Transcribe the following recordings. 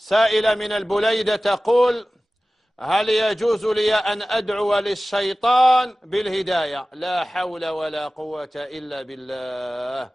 سائلة من البليدة تقول هل يجوز لي أن أدعو للشيطان بالهداية؟ لا حول ولا قوة إلا بالله.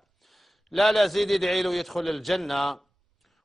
لا لا زيد ادعي له يدخل الجنة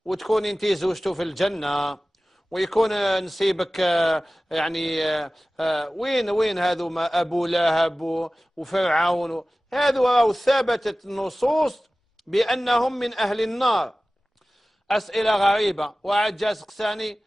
وتكون أنت زوجته في الجنة ويكون نسيبك يعني وين وين هذو؟ ما أبو لهب وفرعون. هذو ثبتت نصوص بأنهم من أهل النار. أسئلة غريبة. واحد جا سقساني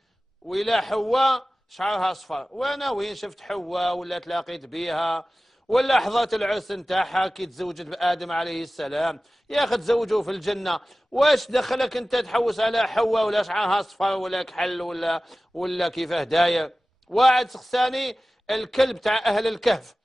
ولا حواء شعرها أصفر. وأنا وين شفت حواء ولا تلاقيت بها ولا حضرت العرس نتاعها كي تزوجت بآدم عليه السلام. يا أخي تزوجوا في الجنة. واش دخلك أنت تحوس على حواء ولا شعرها أصفر ولا كحل ولا ولا كيفاه داير واحد سقساني الكلب تاع أهل الكهف.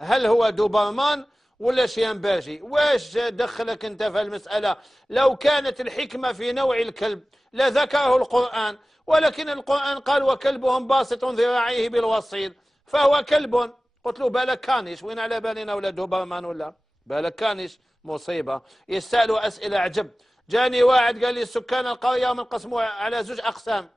هل هو دوبرمان ولا شيامباجي واش دخلك انت في المسألة؟ لو كانت الحكمة في نوع الكلب لذكره القرآن ولكن القرآن قال وكلبهم باسط ذراعيه بالوصيد فهو كلب. قلت له بالك كانش وين على بالنا ولا دوبرمان ولا؟ بالك كانش مصيبة. يسألوا أسئلة عجب جاني واحد قال لي سكان القرية منقسموا على زوج أقسام.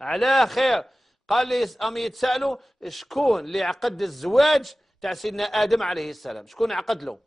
على خير. قال لي أم يتسألوا شكون اللي عقد الزواج تاع سيدنا آدم عليه السلام. شكون عقد له؟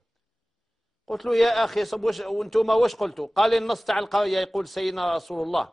قلت له يا أخي صب وش وأنتم واش قلتوا؟ قال النص تاع القريه يقول سيدنا رسول الله.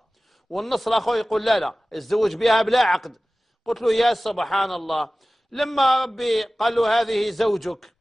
والنص الآخر يقول لا لا الزوج بها بلا عقد. قلت له يا سبحان الله. لما ربي قال له هذه زوجك.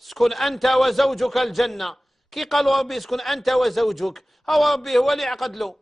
اسكن أنت وزوجك الجنة. كي قال ربي اسكن أنت وزوجك. هو ربي هو اللي عقد له.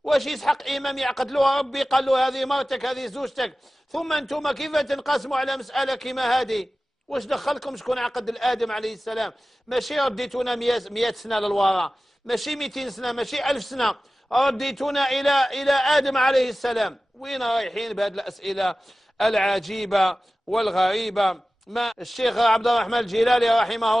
واش يسحق إمام يعقد له؟ ربي قال له هذه مرتك هذه زوجتك. ثم أنتم كيف تنقسموا على مسألة كما هذه؟ واش دخلكم شكون عقد الآدم عليه السلام؟ ماشي رديتونا 100 سنة للوراء ماشي 200 سنة ماشي 1000 سنة. رديتونا إلى إلى آدم عليه السلام. وين رايحين بهذه الأسئلة العجيبة والغريبة؟ ما الشيخ عبد الرحمن الجلالي رحمه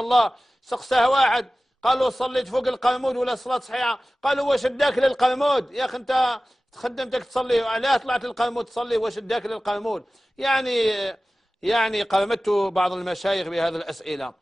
الله سقساه واحد. قال له صليت فوق القرمود ولا صلاة صحيحة؟ قالوا واش اداك للقرمود؟ يا أخي أنت خدمتك تصلي. علاه طلعت للقرمود تصلي واش اداك للقرمود؟ يعني يعني قامت بعض المشايخ بهذه الأسئلة.